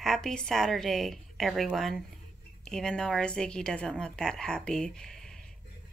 Happy Saturday, everyone. Even though our Ziggy doesn't look that happy.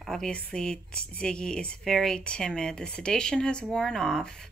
Obviously, Ziggy is very timid. The sedation has worn off.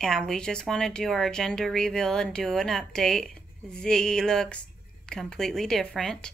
And we just want to do our gender reveal and do an update. Ziggy looks completely different.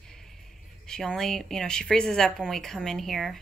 She only, you know, she freezes up when we come in here.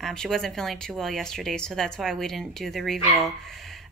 Um, she wasn't feeling too well yesterday, so that's why we didn't do the reveal.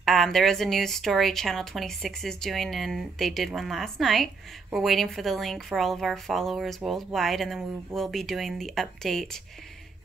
Um, there is a news story Channel 26 is doing, and they did one last night. We're waiting for the link for all of our followers worldwide, and then we will be doing the update.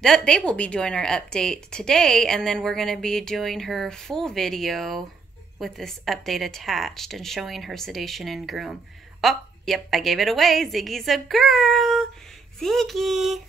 The, they will be doing our update today, and then we're going to be doing her full video with this update attached and showing her sedation and groom. Oh, yep, I gave it away. Ziggy's a girl. Ziggy.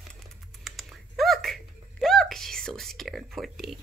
Look, look. She's so scared, poor thing.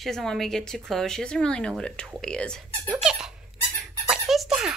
She doesn't want me to get too close. She doesn't really know what a toy is. Look at what is that?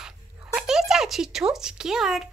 What is that? She's so scared.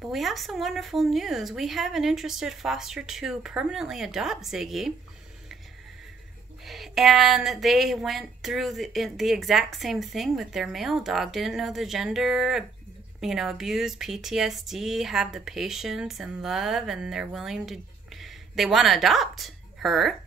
But we have some wonderful news. We have an interested foster to permanently adopt Ziggy. And they went through the, the exact same thing with their male dog. Didn't know the gender, you know, abuse, PTSD, have the patience and love, and they're willing to, they want to adopt her.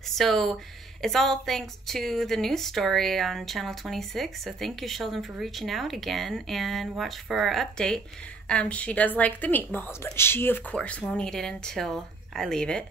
So it's all thanks to the news story on Channel 26. So thank you, Sheldon, for reaching out again and watch for our update. Um, she does like the meatballs, but she, of course, won't eat it until I leave it.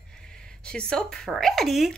She's so pretty.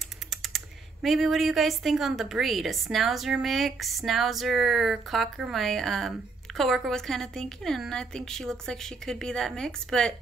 Maybe what do you guys think on the breed? A schnauzer mix, schnauzer cocker. My um, coworker was kind of thinking, and I think she looks like she could be that mix, but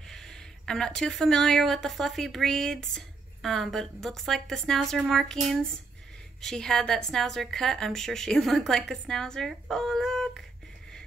I'm not too familiar with the fluffy breeds. Um, but looks like the schnauzer markings. She had that schnauzer cut. I'm sure she looked like a schnauzer. Oh, look.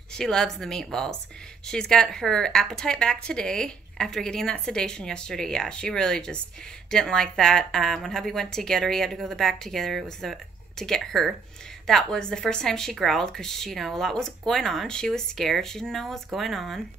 She loves the meatballs. She's got her appetite back today after getting that sedation yesterday. Yeah, she really just didn't like that. Um, when hubby went to get her, he had to go the back together. It was the to get her. That was the first time she growled because you know a lot was going on. She was scared. She didn't know what was going on.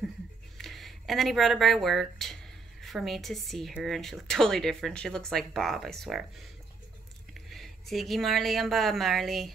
and then he brought her by work for me to see her, and she looked totally different. She looks like Bob, I swear. Ziggy Marley and Bob Marley.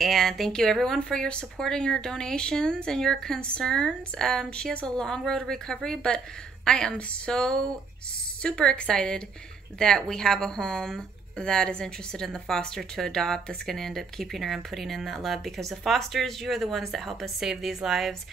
And thank you everyone for your support and your donations and your concerns. Um, she has a long road to recovery, but I am so super excited that we have a home that is interested in the foster to adopt that's going to end up keeping her and putting in that love because the fosters, you are the ones that help us save these lives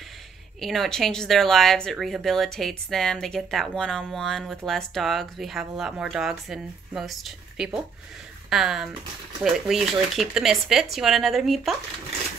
you know, it changes their lives, it rehabilitates them. They get that one on one with less dogs. We have a lot more dogs than most people. Um, we, we usually keep the misfits. You want another meatball?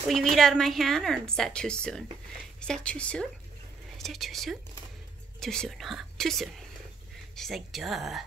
Will you eat out of my hand or is that too soon? Is that too soon? Is that too soon? Too soon, huh? Too soon. She's like, duh.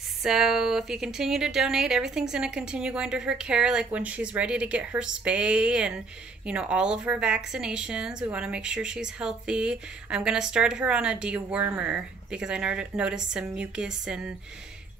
So if you continue to donate, everything's going to continue going to her care. Like when she's ready to get her spay and, you know, all of her vaccinations, we want to make sure she's healthy. I'm going to start her on a dewormer because I noticed some mucus and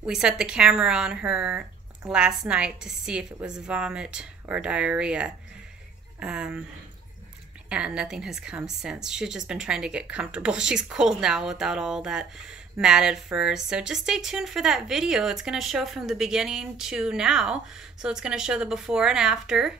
we set the camera on her last night to see if it was vomit or diarrhea. Um, and nothing has come since. She's just been trying to get comfortable. She's cold now without all that matted fur. So just stay tuned for that video. It's going to show from the beginning to now. So it's going to show the before and after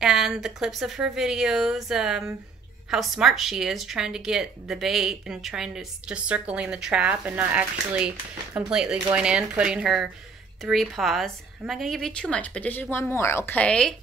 and the clips of her videos, um, how smart she is trying to get the bait and trying to just circling the trap and not actually completely going in, putting her three paws. I'm not going to give you too much, but this is one more, okay?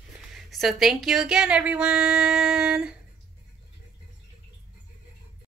So thank you again, everyone.